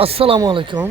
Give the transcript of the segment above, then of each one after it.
আসসালামু আলাইকুম।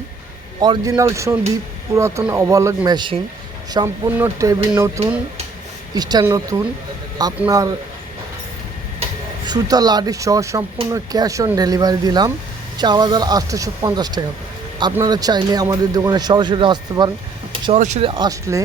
অরিজিনাল সন্দীপ পুরাতন অবালক মেশিন, সম্পূর্ণ টেবিল নতুন, স্টার নতুন। আপনার সুতা লাডি সহ সম্পূর্ণ ক্যাশ অন ডেলিভারি দিলাম, চার হাজার আটশোশো পঞ্চাশ টাকা। আপনারা চাইলে আমাদের দোকানে সরাসরি আসতে পারেন, সরাসরি আসলে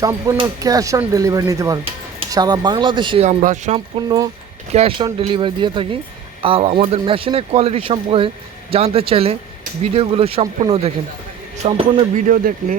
সম্পূর্ণ ক্যাশ অন ডেলিভারি নিতে পারেন। সারা বাংলাদেশে আমরা সম্পূর্ণ ক্যাশ অন ডেলিভারি দিয়ে থাকি। আর আমাদের মেশিনের কোয়ালিটি সম্পর্কে জানতে চাইলে ভিডিওগুলো সম্পূর্ণ দেখেন। সম্পূর্ণ ভিডিও দেখলে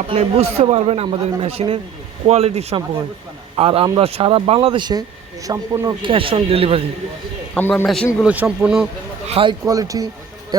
আপনি বুঝতে পারবেন আমাদের মেশিনের কোয়ালিটি সম্পর্কে। আর আমরা সারা বাংলাদেশে সম্পূর্ণ ক্যাশ অন ডেলিভারি আমরা মেশিনগুলো সম্পূর্ণ হাই কোয়ালিটি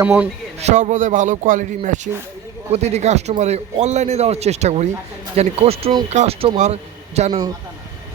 এমন সর্বদাই ভালো কোয়ালিটি মেশিন প্রতিটি কাস্টমারে অনলাইনে দেওয়ার চেষ্টা করি, যেন কষ্ট কাস্টমার যেন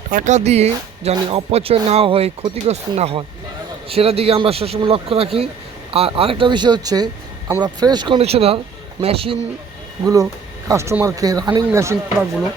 টাকা দিয়ে যেন অপচয় না হয়, ক্ষতিগ্রস্ত না হয়। সেটার দিকে আমরা সবসময় লক্ষ্য রাখি। আর আরেকটা বিষয় হচ্ছে আমরা ফ্রেশ কন্ডিশনার মেশিনগুলো কাস্টমারকে রানিং মেশিন প্রোডাক্টগুলো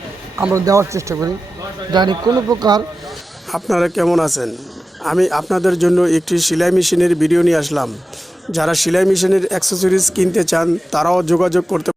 আমরা দেওয়ার চেষ্টা করি। জানি কোনো প্রকার আপনারা কেমন আছেন? আমি আপনাদের জন্য একটি সেলাই মেশিনের ভিডিও নিয়ে আসলাম। যারা সেলাই মেশিনের অ্যাক্সেসরিজ কিনতে চান, তারাও যোগাযোগ করতে